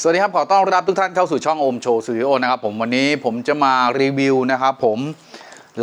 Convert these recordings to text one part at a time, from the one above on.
สวัสดีครับ ขอต้อนรับทุกท่านเข้าสู่ช่องโอมโชว์สตูดิโอนะครับผมวันนี้ผมจะมารีวิวนะครับผม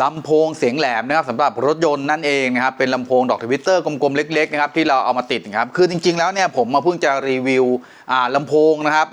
ลำโพงเสียงแหลมนะครับสำหรับรถยนต์นั่นเองนะครับเป็นลำโพงดอกทวิตเตอร์กลมๆเล็กๆนะครับที่เราเอามาติดนะครับคือจริง ๆ แล้วเนี่ยผมมาเพิ่งจะรีวิวอ่าลำโพงนะครับ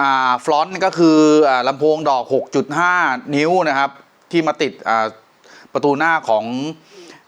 อ่าฟลอนต์ก็คืออ่าลำโพงดอก 6.5 นิ้วนะครับที่มาติดอ่าประตูหน้าของ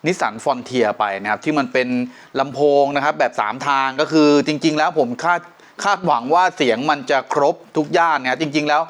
นิสสันฟอนเทียไปนะครับที่มันเป็นลำโพงนะครับแบบ 3 ทางก็คือจริง ๆ แล้วผมคาด คาดหวังว่าเสียงมันจะครบทุกย่านนะจริง ๆ แล้ว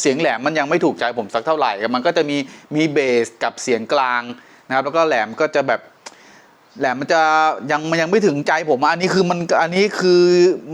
เสียงแหลมมันยังไม่ถูกใจผมสักเท่าไหร่ มันก็จะมีมีเบสกับเสียงกลางนะครับ แล้วก็แหลมก็จะแบบแหลมมันจะยังมันยังไม่ถึงใจผมอันนี้คือมันอันนี้คือ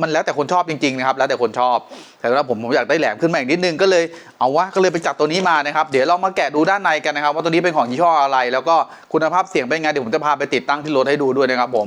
มันแล้วแต่คนชอบจริงๆนะครับแล้วแต่คนชอบ แต่ว่าผมผมอยากได้แหลมขึ้นมาอีกนิดนึงก็เลยเอาวะก็เลยไปจัดตัวนี้มานะครับ เดี๋ยวเรามาแกะดูด้านในกันนะครับ ว่าตัวนี้เป็นของยี่ห้ออะไร แล้วก็คุณภาพเสียงเป็นไงเดี๋ยวผมจะพาไปติดตั้งที่รถให้ดูด้วยนะครับ ผม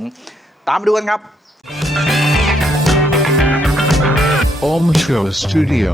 ตามไปดูกันครับ Om Show Studio.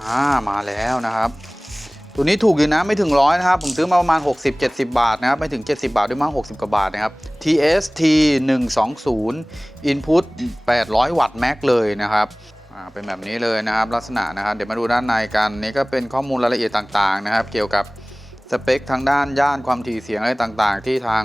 อ่ามาแล้วนะครับ ตัวนี้ถูกอยู่นะไม่ถึงร้อยนะครับ ผมซื้อมาประมาณ 60-70 บาทนะครับ ไม่ถึง 70 บาทด้วยมั้ง60 กว่าบาทนะครับ TST 120 Input 800 วัตต์แม็กเลยนะครับอ่าเป็นแบบนี้เลยนะครับลักษณะนะครับ เดี๋ยวมาดูด้านในกันนี่ก็เป็นข้อมูลรายละเอียดต่างๆนะครับ เกี่ยวกับสเปคทางด้านย่านความถี่เสียงอะไรต่างๆ ที่ทาง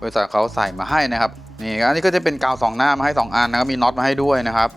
บริษัทเขาใส่มาให้นะครับ นี่อันนี้ก็จะเป็นกาวสองหน้ามาให้สองอันนะครับมีน็อตมาให้ด้วยนะครับ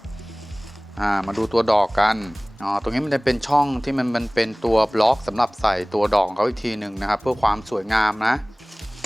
อ่ามาดูตัวดอกกันอ๋อตรงนี้มันจะเป็นช่องที่มันมันเป็นตัวบล็อกสำหรับใส่ตัวดอกเขาอีกทีหนึ่งนะครับ เพื่อความสวยงามนะ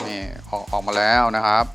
นี่ออกออกมาแล้วนะครับ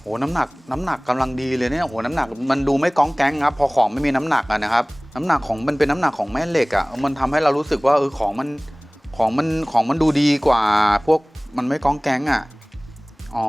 โหน้ำหนักน้ำหนักกำลังดีเลยเนี่ยโหน้ำหนักมันดูไม่ก้องแก๊งครับ พอของไม่มีน้ำหนักอะนะครับ น้ำหนักของมันเป็นน้ำหนักของแม่เหล็กอะมันทำให้เรารู้สึกว่าเออของมันของมันของมันดูดีกว่า พวกมันไม่ก้องแก๊งอะอ๋อ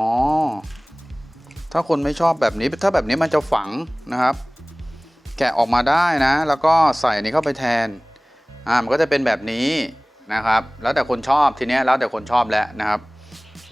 ถ้าคนไม่ชอบแบบนี้ถ้าแบบนี้มันจะฝังนะครับ แกะออกมาได้นะ แล้วก็ใส่นี้เข้าไปแทนอ่ามันก็จะเป็นแบบนี้นะครับ แล้วแต่คนชอบทีเนี้ยแล้วแต่คนชอบแล้วนะครับ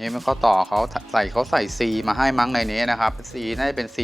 นี่มันก็ต่อเขาใส่เขาใส่ C มาให้มั้งในนี้นะครับ C น่าจะเป็น C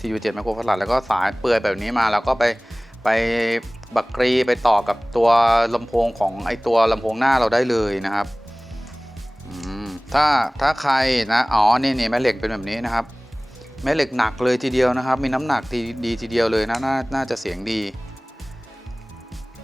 4.7ไมโครฟาราดแล้วก็สายเปลือยแบบนี้มาแล้วก็ไปไปบักรีไปต่อกับตัวลำโพงของไอตัวลำโพงหน้าเราได้เลยนะครับถ้าถ้าใครนะอ๋อนี่นี่แม่เหล็กเป็นแบบนี้นะครับ แม่เหล็กหนักเลยทีเดียวนะครับ มีน้ำหนักดีดีทีเดียวเลยนะนาน่าจะเสียงดี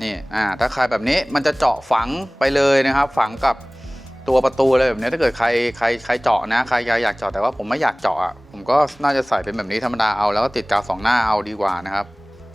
นี่อ่าถ้าใครแบบนี้มันจะเจาะฝังไปเลยนะครับ ฝังกับตัวประตูอะไรแบบนี้ถ้าเกิดใครใครใครเจาะนะใครอยากเจาะแต่ว่าผมไม่อยากเจาะอะผมก็น่าจะใส่เป็นแบบนี้ธรรมดาเอาแล้วก็ติดกาวสองหน้าเอาดีกว่านะครับ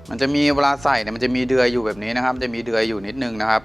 มันจะมีเวลาใส่เนี่ยมันจะมีเดือยอยู่แบบนี้นะครับ จะมีเดือยอยู่นิดนึงนะครับ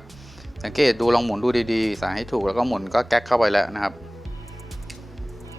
สังเกตดูลองหมุนดูดีๆใส่ให้ถูกแล้วก็หมุนก็แก๊กเข้าไปแล้วนะครับ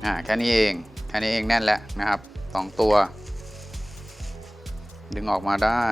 อ่าแค่นี้เอง แค่นี้เองแน่นแล้วนะครับสองตัว ดึงออกมาได้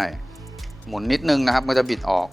หมุนนิดนึงนะครับมันจะบิดออก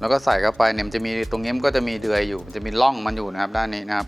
แล้วก็ใส่เข้าไปเนี่ยมันจะมีตรงนี้มันก็จะมีเดือยอยู่มันจะมีร่องมันอยู่นะครับ ด้านนี้นะครับ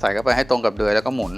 ใส่เข้าไปให้ตรงกับเดือยแล้วก็หมุน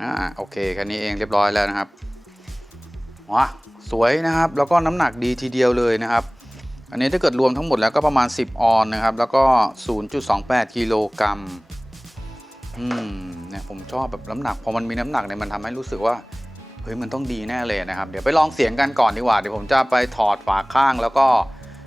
อ่าโอเคแค่นี้เองเรียบร้อยแล้วนะครับว้าสวยนะครับ แล้วก็น้ำหนักดีทีเดียวเลยนะครับ อันนี้ถ้าเกิดรวมทั้งหมดแล้วก็ประมาณ 10 ออนนะครับ แล้วก็ 0.28กิโลกรัม อืมเนี่ยผมชอบแบบน้ำหนักพอมันมีน้ำหนักเนี่ยมันทำให้รู้สึกว่าเฮ้ยมันต้องดีแน่เลยนะครับ เดี๋ยวไปลองเสียงกันก่อนดีกว่า เดี๋ยวผมจะไปถอดฝาข้างแล้วก็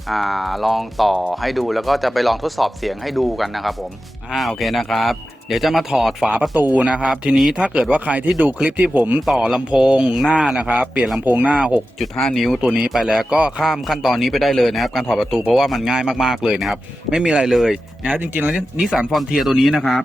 อ่าลองต่อให้ดูแล้วก็จะไปลองทดสอบเสียงให้ดูกันนะครับผมอ่าโอเคนะครับ เดี๋ยวจะมาถอดฝาประตูนะครับ ทีนี้ถ้าเกิดว่าใครที่ดูคลิปที่ผมต่อลำโพงหน้านะครับ เปลี่ยนลำโพงหน้า 6.5 นิ้วตัวนี้ไปแล้วก็ข้ามขั้นตอนนี้ไปได้เลยนะครับ การถอดประตูเพราะว่ามันง่ายมากๆเลยนะครับ ไม่มีอะไรเลยนะจริงๆแล้วนิสสันฟอนเทียตัวนี้นะครับ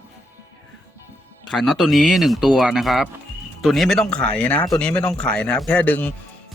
ขายน็อตตัวนี้หนึ่งตัวนะครับ ตัวนี้ไม่ต้องไขนะ ตัวนี้ไม่ต้องไขนะครับ แค่ดึง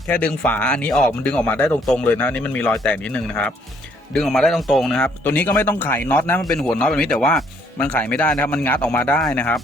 แค่ดึงฝาอันนี้ออกมันดึงออกมาได้ตรงๆเลยนะนี่มันมีรอยแตกนิดนึงนะครับ ดึงออกมาได้ตรงๆนะครับ ตัวนี้ก็ไม่ต้องไขน็อตนะมันเป็นหัวน็อตแบบนี้แต่ว่ามันไขไม่ได้นะครับ มันงัดออกมาได้นะครับ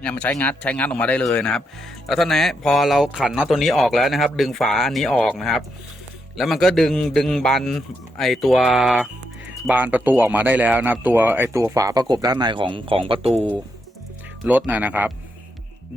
เนี่ยมันใช้งัดใช้งัดออกมาได้เลยนะครับ แล้วท่านี้พอเราขันน็อตตัวนี้ออกแล้วนะครับ ดึงฝาอันนี้ออกนะครับ แล้วมันก็ดึงดึงบานไอตัวบานประตูออกมาได้แล้วนะครับ ตัวไอตัวฝาประกบด้านในของของประตู รถนะนะครับ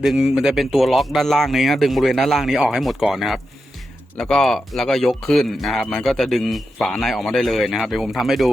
ดึงมันจะเป็นตัวล็อกด้านล่างนี้นะดึงบริเวณด้านล่างนี้ออกให้หมดก่อนนะครับ แล้วก็แล้วก็ยกขึ้นนะครับ มันก็จะดึงฝาในออกมาได้เลยนะครับเดี๋ยวผมทำให้ดู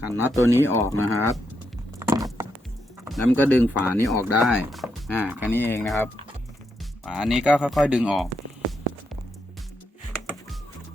ขันน็อตตัวนี้ออกนะครับแล้วมันก็ดึงฝานี้ออกได้อ่าแค่นี้เองนะครับฝานี้ก็ค่อยๆดึงออก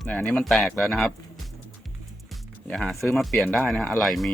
แต่อันนี้มันแตกแล้วนะครับอย่าหาซื้อมาเปลี่ยนได้นะอะไรมี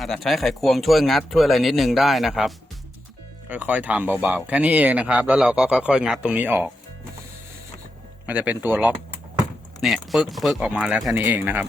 อาจจะใช้ไขควงช่วยงัดช่วยอะไรนิดนึงได้นะครับ ค่อยๆทำเบาๆ แค่นี้เองนะครับ แล้วเราก็ค่อยๆงัดตรงนี้ออก มันจะเป็นตัวล็อก เนี่ยปึ๊กปึ๊กออกมาแล้วแค่นี้เองนะครับ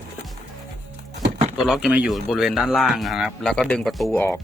ตัวล็อกจะมาอยู่บริเวณด้านล่างนะครับ แล้วก็ดึงประตูออก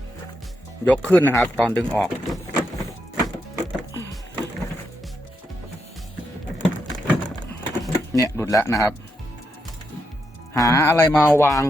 ยกขึ้นนะครับ ตอนดึงออกเนี่ยหลุดแล้วนะครับ หาอะไรมาวาง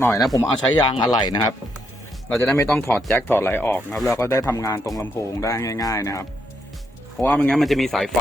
หน่อยนะผมเอาใช้ยางอะไหล่นะครับ เราจะได้ไม่ต้องถอดแจ็คถอดอะไรออกนะครับแล้วก็ได้ทำงานตรงลำโพงได้ง่าย ๆ นะครับ เพราะว่าไม่งั้นมันจะมีสายไฟ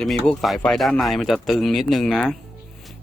จะมีพวกสายไฟด้านในมันจะตึงนิดนึงนะ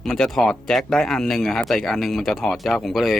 มันจะถอดแจ็คได้อันหนึ่งนะครับแต่อีกอันหนึ่งมันจะถอดยากผมก็เลย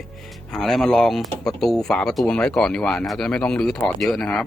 หาอะไรมาลองประตูฝาประตูมันไว้ก่อนดีกว่านะครับ จะได้ไม่ต้องรื้อถอดเยอะนะครับ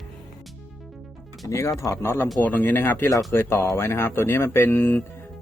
ทีนี้ก็ถอดน็อตลำโพงตรงนี้นะครับ ที่เราเคยต่อไว้นะครับ ตัวนี้มันเป็น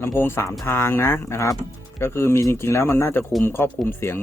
ลำโพงสามทางนะนะครับ ก็คือมีจริง ๆ แล้วมันน่าจะคุมครอบคุมเสียง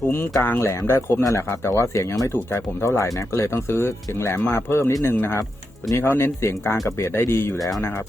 ทุ้มกลางแหลมได้ครบนั่นแหละครับ แต่ว่าเสียงยังไม่ถูกใจผมเท่าไหร่นะก็เลยต้องซื้อเสียงแหลมมาเพิ่มนิดนึงนะครับ ตัวนี้เขาเน้นเสียงกลางกับเบสได้ดีอยู่แล้วนะครับ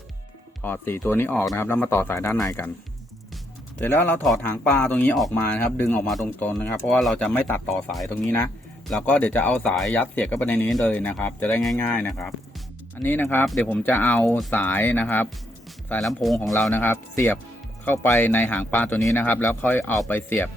ถอดสีตัวนี้ออกนะครับแล้วมาต่อสายด้านในกันเสร็จแล้วเราถอดหางปลาตรงนี้ออกมานะครับ ดึงออกมาตรงๆนะครับ เพราะว่าเราจะไม่ตัดต่อสายตรงนี้นะเราก็เดี๋ยวจะเอาสายยัดเสียบเข้าไปในนี้เลยนะครับ จะได้ง่าย ๆนะครับ อันนี้นะครับ เดี๋ยวผมจะเอาสายนะครับ สายลำโพงของเรานะครับ เสียบ เข้าไปในหางปลาตัวนี้นะครับ แล้วค่อยเอาไปเสียบ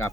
กับ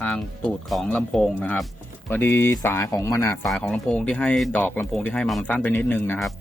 ทางตูดของลำโพงนะครับพอดีสายของมันอะสายของลำโพงที่ให้ดอกลำโพงที่ให้มามันสั้นไปนิดนึงนะครับ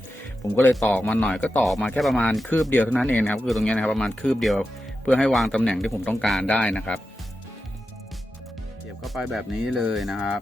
ผมก็เลยตอกมันหน่อยก็ตอกมาแค่ประมาณคืบเดียวเท่านั้นเองนะครับคือตรงนี้นะครับประมาณคืบเดียว เพื่อให้วางตำแหน่งที่ผมต้องการได้นะครับเสียบเข้าไปแบบนี้เลยนะครับ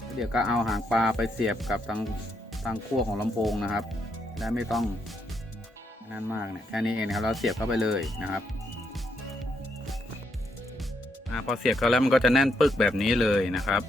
แล้วเดี๋ยวก็เอาหางปลาไปเสียบกับทางทางขั้วของลำโพงนะครับ และไม่ต้อง นั่นมากเนี่ยแค่นี้เองนะครับแล้วเสียบเข้าไปเลยนะครับอพอเสียบเข้าแล้วมันก็จะแน่นปึกแบบนี้เลยนะครับ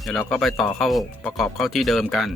เดี๋ยวเราก็ไปต่อเข้าประกอบเข้าที่เดิมกัน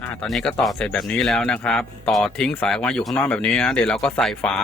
อ่าตอนนี้ก็ต่อเสร็จแบบนี้แล้วนะครับ ต่อทิ้งสายออกมาอยู่ข้างนอกแบบนี้นะเดี๋ยวเราก็ใส่ฝา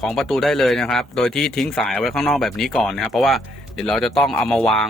ของประตูได้เลยนะครับ โดยที่ทิ้งสายไว้ข้างนอกแบบนี้ก่อนนะครับ เพราะว่าเดี๋ยวเราจะต้องเอามาวาง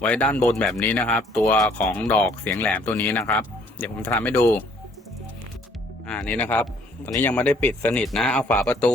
ไว้ด้านบนแบบนี้นะครับ ตัวของดอกเสียงแหลมตัวนี้นะครับ เดี๋ยวผมทำให้ดูอ่านี่นะครับ ตอนนี้ยังไม่ได้ปิดสนิทนะ เอาฝาประตู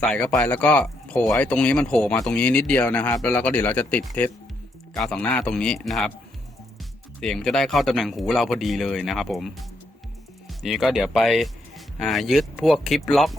ใส่เข้าไปแล้วก็โผล่ให้ตรงนี้มันโผล่มาตรงนี้นิดเดียวนะครับ แล้วเราก็เดี๋ยวเราจะติดเทปกาวสองหน้าตรงนี้นะครับ เสียงจะได้เข้าตำแหน่งหูเราพอดีเลยนะครับ ผม นี่ก็เดี๋ยวไปยึดพวกคลิปล็อก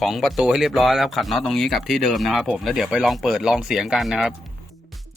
ของประตูให้เรียบร้อยแล้วขัดน็อตตรงนี้กับที่เดิมนะครับ ผมแล้วเดี๋ยวไปลองเปิดลองเสียงกันนะครับ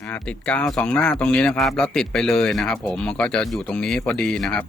อ่าติดกาวสองหน้าตรงนี้นะครับ แล้วติดไปเลยนะครับ ผมมันก็จะอยู่ตรงนี้พอดีนะครับ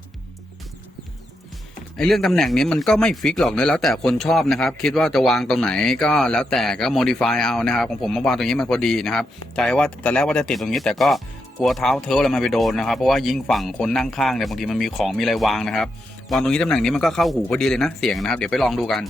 ไอเรื่องตำแหน่งนี้มันก็ไม่ฟิกหรอกนะแล้วแต่คนชอบนะครับ คิดว่าจะวางตรงไหนก็แล้วแต่ก็โมดิฟายเอานะครับของผมมาวางตรงนี้มันพอดีนะครับใจว่าแต่แรกว่าจะติดตรงนี้แต่ก็กลัวเท้าเท้าอะไรมาไปโดนนะครับ เพราะว่ายิ่งฝั่งคนนั่งข้างเนี่ยบางทีมันมีของมีอะไรวางนะครับวางตรงนี้ตำแหน่งนี้มันก็เข้าหูพอดีเลยนะเสียงนะครับ เดี๋ยวไปลองดูกัน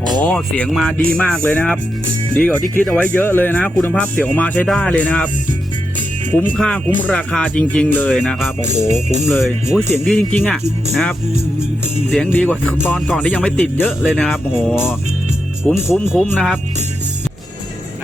โอ้เสียงมาดีมากเลยนะครับ ดีกว่าที่คิดเอาไว้เยอะเลยนะ คุณภาพเสียงออกมาใช้ได้เลยนะครับ คุ้มค่าคุ้มราคาจริง ๆ เลยนะครับโอ้โหคุ้มเลยโอ้เสียงดีจริง ๆ อะนะครับ เสียงดีกว่าตอนก่อนที่ยังไม่ติดเยอะเลยนะครับโอ้โหคุ้มคุ้มคุ้มนะครับ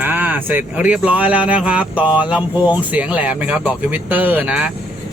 อ่าเสร็จเรียบร้อยแล้วนะครับ ต่อลำโพงเสียงแหลมนะครับดอกทวิตเตอร์นะ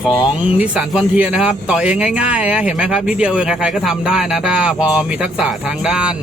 ของนิสสันฟอนเทียนะครับ ต่อเองง่ายๆนะเห็นไหมครับนิดเดียวเองใครๆก็ทำได้นะถ้าพอมีทักษะทางด้าน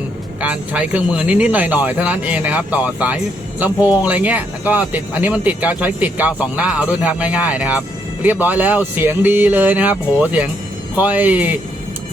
การใช้เครื่องมือนิดๆหน่อยๆเท่านั้นเองนะครับ ต่อสายลำโพงอะไรเงี้ยแล้วก็ติดอันนี้มันติดกาวใช้ติดกาวสองหน้าเอาด้วยนะครับง่ายๆนะครับ เรียบร้อยแล้วเสียงดีเลยนะครับ โหเสียงค่อย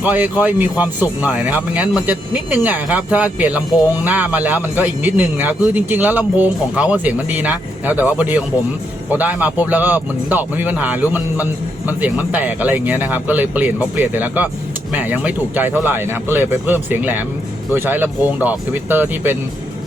ค่อยค่อยมีความสุขหน่อยนะครับไม่งั้นมันจะนิดนึงอะครับ ถ้าเปลี่ยนลำโพงหน้ามาแล้วมันก็อีกนิดนึงนะครับ คือจริง ๆ แล้วลำโพงของเขาว่าเสียงมันดีนะแล้วแต่ว่าพอดีของผมพอได้มาปุ๊บแล้วก็เหมือนดอกมันมีปัญหาหรือมันมันมันเสียงมันแตกอะไรอย่างเงี้ยนะครับ ก็เลยเปลี่ยนพอเปลี่ยนเสร็จแล้วก็แหมยังไม่ถูกใจเท่าไหร่นะครับ ก็เลยไปเพิ่มเสียงแหลม โดยใช้ลำโพงดอกทวิตเตอร์ที่เป็น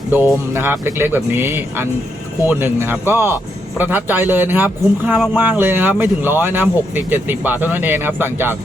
โดมนะครับ เล็กๆ แบบนี้อันคู่หนึ่งนะครับ ก็ประทับใจเลยนะครับ คุ้มค่ามากๆเลยนะครับ ไม่ถึงร้อยนะหกสิบเจ็ดสิบาทเท่านั้นเองนะครับ สั่งจาก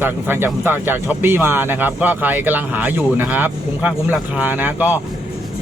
สั่งสั่งจากผมสั่งจากช้อปปีมานะครับ ก็ใครกำลังหาอยู่นะครับ คุ้มค่าคุ้มราคานะก็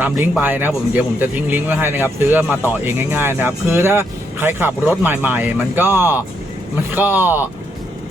ตามลิงก์ไปนะครับผมเดี๋ยวผมจะทิ้งลิงก์ไว้ให้นะครับ ซื้อมาต่อเองง่ายๆนะครับ คือถ้าใครขับรถใหม่ ๆ มันก็มันก็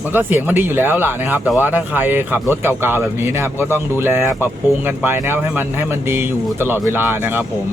มันก็เสียงมันดีอยู่แล้วล่ะนะครับ แต่ว่าถ้าใครขับรถเก่าๆแบบนี้นะครับ ก็ต้องดูแลปรับปรุงกันไปนะครับ ให้มันให้มันดีอยู่ตลอดเวลานะครับ ผม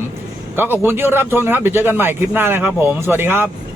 ก็ขอบคุณที่รับชมนะครับเดี๋ยวเจอกันใหม่คลิปหน้านะครับ ผมสวัสดีครับ